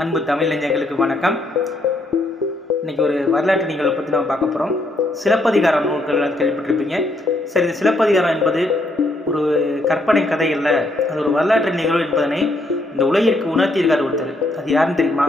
அன்பு தமிழஞ்சங்களுக்கு வணக்கம். இன்னைக்கு ஒரு வரலாற்று நிகழ்வை பற்றி நம்ம பார்க்க போகிறோம் சிலப்பதிகாரம் நூல்கள் கேள்விப்பட்டிருப்பீங்க. சரி இந்த சிலப்பதிகாரம் என்பது ஒரு கற்பனை கதை இல்லை அது ஒரு வரலாற்று நிகழ்வு என்பதனை இந்த உலகிற்கு உணர்த்தியிருக்கார் ஒருத்தர். அது யாருன்னு தெரியுமா?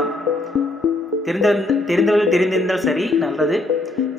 தெரிந்த தெரிந்தவர்கள் தெரிந்திருந்தால் சரி நல்லது.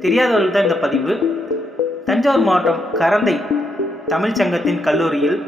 தெரியாதவர்கள் தான் இந்த பதிவு. தஞ்சாவூர் மாவட்டம் கரந்தை தமிழ்ச் சங்கத்தின் கல்லூரியில்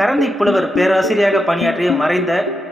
கரந்தை புலவர் பேராசிரியராக பணியாற்றிய மறைந்த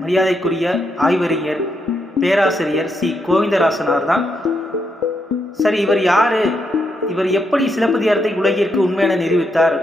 மரியாதைக்குரிய ஆய்வறிஞர் பேராசிரியர் சி. கோவிந்தராசனார் தான். சரி இவர் யாரு? இவர் எப்படி சிலப்பதிகாரத்தை உலகிற்கு உண்மையான நிரூபித்தார்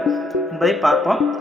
என்பதை பார்ப்போம்.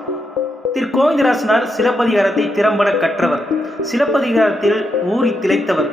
திரு. கோவிந்தராசனார் சிலப்பதிகாரத்தை திறம்பட கற்றவர். சிலப்பதிகாரத்தில் ஊறி திளைத்தவர்.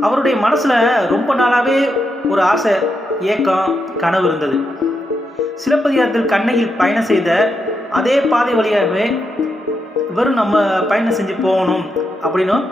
அவருடைய மனசுல ரொம்ப நாளாவே ஒரு ஆசை ஏக்கம் கனவு இருந்தது. சிலப்பதிகாரத்தில் கண்ணையில் பயணம் செய்த அதே பாதை வழியாகவே இவரும் நம்ம பயணம் செஞ்சு போகணும் அப்படின்னும்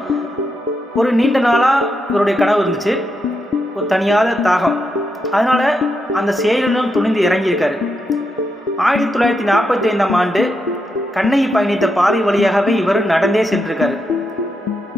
ஒரு நீண்ட நாளாக இவருடைய கனவு இருந்துச்சு. ஒரு தனியாத தாகம். அதனால் அந்த செயலிலும் துணிந்து இறங்கியிருக்காரு. ஆயிரத்தி தொள்ளாயிரத்தி நாற்பத்தி ஐந்தாம் ஆண்டு கண்ணையை பயணித்த பாதை வழியாகவே இவர் நடந்தே சென்றிருக்காரு.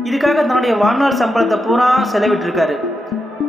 இதுக்காக தன்னுடைய வாழ்நாள் சம்பளத்தை பூரா செலவிட்டிருக்காரு.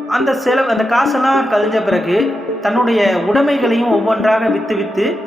அந்த செலவு அந்த காசெல்லாம் கழிஞ்ச பிறகு தன்னுடைய உடைமைகளையும் ஒவ்வொன்றாக விற்று விற்று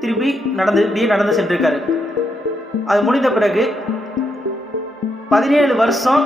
திருப்பி நடந்து இப்படியே நடந்து சென்றிருக்காரு. அது முடிந்த பிறகு பதினேழு வருஷம்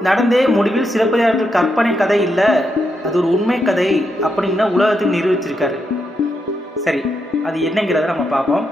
நடந்தே முடிவில் சிலப்பதிகாரத்தில் கற்பனை கதை இல்லை அது ஒரு உண்மை கதை அப்படின்னு உலகத்தில் நிரூபிச்சிருக்காரு. சரி அது என்னங்கிறத நம்ம பார்ப்போம்.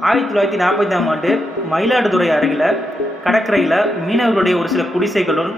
ஆயிரத்தி தொள்ளாயிரத்தி நாற்பத்தாம் ஆண்டு மயிலாடுதுறை அருகில் கடற்கரையில் மீனவர்களுடைய ஒரு சில குடிசைகளும்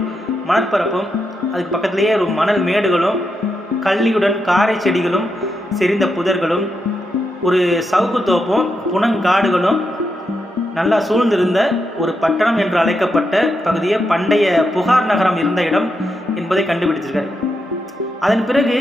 மணற்பரப்பும் அதுக்கு பக்கத்துலேயே ஒரு மணல் மேடுகளும் கள்ளியுடன் காரை செடிகளும் செறிந்த புதர்களும் ஒரு சவுக்கு தோப்பும் புனங்காடுகளும் நல்லா சூழ்ந்திருந்த ஒரு பட்டணம் என்று அழைக்கப்பட்ட பகுதியை பண்டைய புகார் நகரம் இருந்த இடம் என்பதை கண்டுபிடிச்சிருக்காரு அதன் பிறகு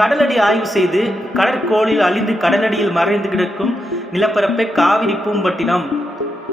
கடலடி ஆய்வு செய்து கடற்கோளில் அழிந்து கடலடியில் மறைந்து கிடக்கும் நிலப்பரப்பை காவிரி பூம்பட்டினம்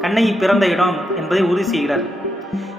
கண்ணகி பிறந்த இடம் என்பதை உறுதி செய்கிறார்.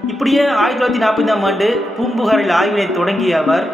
இப்படியே ஆயிரத்தி தொள்ளாயிரத்தி நாற்பதாம் ஆண்டு பூம்புகாரில் ஆய்வினை தொடங்கிய அவர்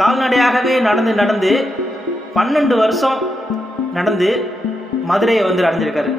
கால்நடையாகவே நடந்து நடந்து பன்னெண்டு வருஷம் நடந்து மதுரையை வந்து அடைஞ்சிருக்காரு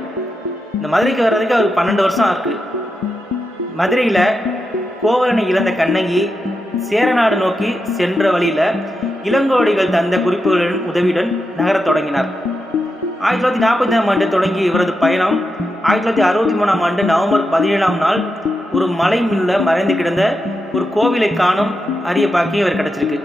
இந்த மதுரைக்கு வர்றதுக்கு அவர் பன்னெண்டு வருஷம் ஆகுது மதுரையில் கோவலனை இழந்த கண்ணகி சேரநாடு நோக்கி சென்ற வழியில் இளங்கோடிகள் தந்த குறிப்புகளின் உதவியுடன் நகரத் தொடங்கினார். ஆயிரத்தி தொள்ளாயிரத்தி நாற்பத்தாம் ஆண்டு தொடங்கி இவரது பயணம் ஆயிரத்தி தொள்ளாயிரத்தி அறுபத்தி மூணாம் ஆண்டு நவம்பர் பதினேழாம் நாள் ஒரு மலை மில்ல மறைந்து கிடந்த ஒரு கோவிலை காணும் அரிய பாக்கியம் இவர் கிடச்சிருக்கு.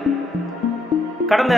கடந்த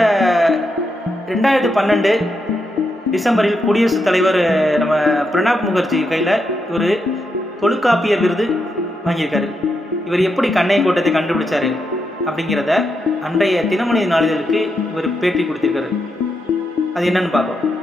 ரெண்டாயிரத்தி பன்னெண்டு டிசம்பரில் குடியரசுத் தலைவர் நம்ம பிரணாப் முகர்ஜி கையில் ஒரு தொழுக்காப்பிய விருது வாங்கியிருக்காரு. இவர் எப்படி கண்ணை கோட்டத்தை கண்டுபிடிச்சாரு அப்படிங்கிறத அன்றைய தினமணி நாளிதழுக்கு இவர் பேட்டி கொடுத்திருக்காரு. அது என்னன்னு பார்ப்போம்.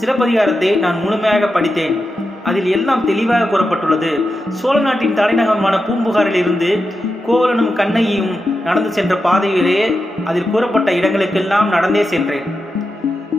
சிலப்பதிகாரத்தை நான் முழுமையாக படித்தேன். அதில் எல்லாம் தெளிவாக கூறப்பட்டுள்ளது. சோழ நாட்டின் தலைநகரமான பூம்புகாரில் இருந்து கோவலனும் கண்ணையும் நடந்து சென்ற பாதையிலே அதில் கூறப்பட்ட இடங்களுக்கெல்லாம் நடந்தே சென்றேன்.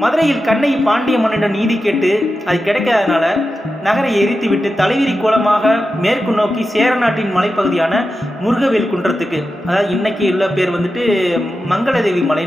மதுரையில் கண்ணை பாண்டிய மன்னனிடம் நீதி கேட்டு அது கிடைக்காதனால நகரை எரித்துவிட்டு தலைவிரி கோலமாக மேற்கு நோக்கி சேர நாட்டின் மலைப்பகுதியான முருகவேல் குன்றத்துக்கு அதாவது இன்னைக்கு உள்ள பேர் வந்துட்டு மங்களதேவி மலை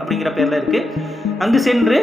அப்படிங்கிற பேரில் இருக்குது அங்கு சென்று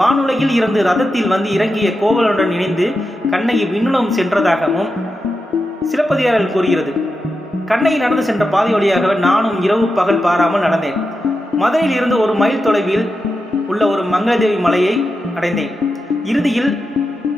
வானுலகில் இருந்து ரதத்தில் வந்து இறங்கிய கோவலனுடன் இணைந்து கண்ணகி விண்ணுலம் சென்றதாகவும் சிலப்பதிகாரல் கூறுகிறது. கண்ணை நடந்து சென்ற பாதை வழியாக நானும் இரவு பகல் பாராமல் நடந்தேன். மதுரையில் இருந்து ஒரு மைல் தொலைவில் உள்ள ஒரு மங்களதேவி மலையை அடைந்தேன். இறுதியில்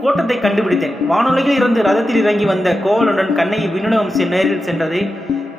கோட்டத்தை கண்டுபிடித்தேன். வானொலியில் இருந்து ரதத்தில் இறங்கி வந்த கோவலனுடன் கண்ணகி விண்ணுணவம் செ நேரில் சென்றதை.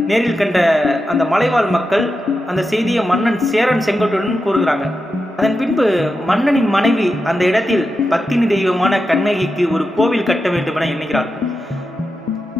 நேரில் கண்ட அந்த மலைவாழ் மக்கள் அந்த செய்தியை மன்னன் சேரன் செங்கோட்டுடன் கூறுகிறாங்க. அதன் பின்பு மன்னனின் மனைவி அந்த இடத்தில் பத்தினி தெய்வமான கண்ணகிக்கு ஒரு கோவில் கட்ட வேண்டும் என எண்ணுகிறாள்.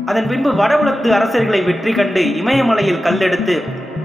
அதன் பின்பு வடபுலத்து அரசர்களை வெற்றி கண்டு இமயமலையில் கல்லெடுத்து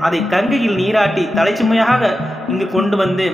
அதை கங்கையில் நீராட்டி தலைச்சுமையாக இங்கு கொண்டு வந்து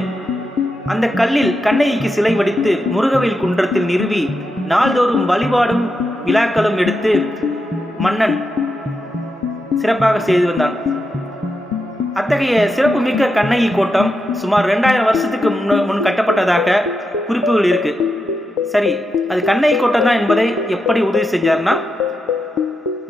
அந்த கல்லில் கண்ணகிக்கு சிலை வடித்து முருகவேல் குன்றத்தில் நிறுவி நாள்தோறும் வழிபாடும் விழாக்களும் எடுத்து மன்னன் சிறப்பாக செய்து வந்தான். அத்தகைய சிறப்புமிக்க கண்ணகி கோட்டம் சுமார் ரெண்டாயிரம் வருஷத்துக்கு முன் முன் கட்டப்பட்டதாக குறிப்புகள் இருக்கு. சரி அது கண்ணகி கோட்டம் தான் என்பதை எப்படி உதவி செஞ்சார்னா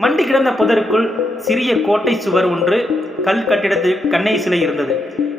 மண்டி கிடந்த புதருக்குள் சிறிய கோட்டை சுவர் ஒன்று கல் கட்டிடத்தில் கண்ணகி சிலை இருந்தது.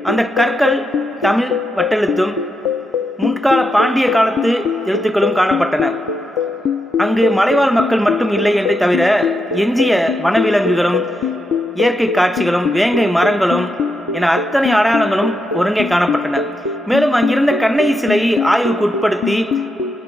அந்த கற்கள் தமிழ் வட்டெழுத்தும் முன்கால பாண்டிய காலத்து எழுத்துக்களும் காணப்பட்டன. அங்கு மலைவாழ் மக்கள் மட்டும் இல்லை என்றே தவிர எஞ்சிய வனவிலங்குகளும் இயற்கை காட்சிகளும் வேங்கை மரங்களும் என அத்தனை அடையாளங்களும் ஒருங்கே காணப்பட்டன. மேலும் அங்கிருந்த கண்ணகி சிலையை ஆய்வுக்கு உட்படுத்தி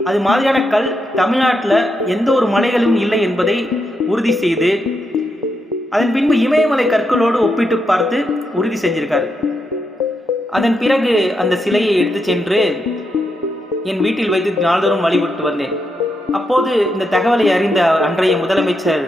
அது மாதிரியான கல் தமிழ்நாட்டில் எந்த ஒரு மலைகளும் இல்லை என்பதை உறுதி செய்து அதன் பின்பு இமயமலை கற்களோடு ஒப்பிட்டு பார்த்து உறுதி செஞ்சிருக்காரு. அதன் பிறகு அந்த சிலையை எடுத்து சென்று என் வீட்டில் வைத்து நாள்தோறும் வழிபட்டு வந்தேன். அப்போது இந்த தகவலை அறிந்த அன்றைய முதலமைச்சர்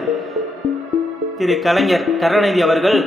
திரு கலைஞர் கருணாநிதி அவர்கள்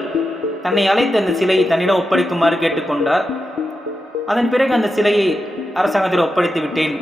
தன்னை அழைத்து அந்த சிலையை தன்னிடம் ஒப்படைக்குமாறு கேட்டுக்கொண்டார். அதன் பிறகு அந்த சிலையை அரசாங்கத்தில் ஒப்படைத்து விட்டேன்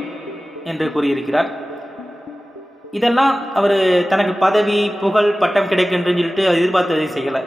என்று கூறியிருக்கிறார். இதெல்லாம் அவர் தனக்கு பதவி புகழ் பட்டம் கிடைக்கின்றன்னு சொல்லிட்டு எதிர்பார்த்ததை செய்யலை.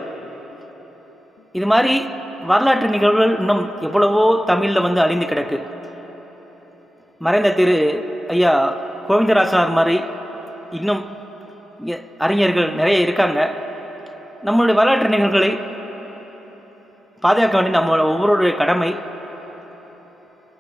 இது மாதிரி வரலாற்று நிகழ்வுகள் இன்னும் எவ்வளவோ தமிழில் வந்து அழிந்து கிடக்கு. மறைந்த திரு ஐயா கோவிந்தராசனார் மாதிரி இன்னும் அறிஞர்கள் நிறைய இருக்காங்க. நம்மளுடைய வரலாற்று நிகழ்வுகளை பாதுகாக்க வேண்டிய நம்மளோட ஒவ்வொருடைய கடமை.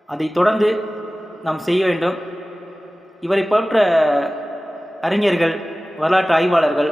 அதை தொடர்ந்து நாம் செய்ய வேண்டும். இவரை போன்ற அறிஞர்கள் வரலாற்று ஆய்வாளர்கள்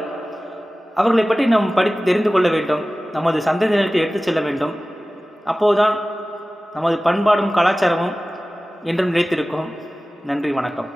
அவர்களை பற்றி நாம் படித்து தெரிந்து கொள்ள வேண்டும் நமது சந்ததியினருக்கு எடுத்துச் செல்ல வேண்டும். அப்போதுதான் நமது பண்பாடும் கலாச்சாரமும் என்றும் நிலைத்திருக்கும். நன்றி வணக்கம்.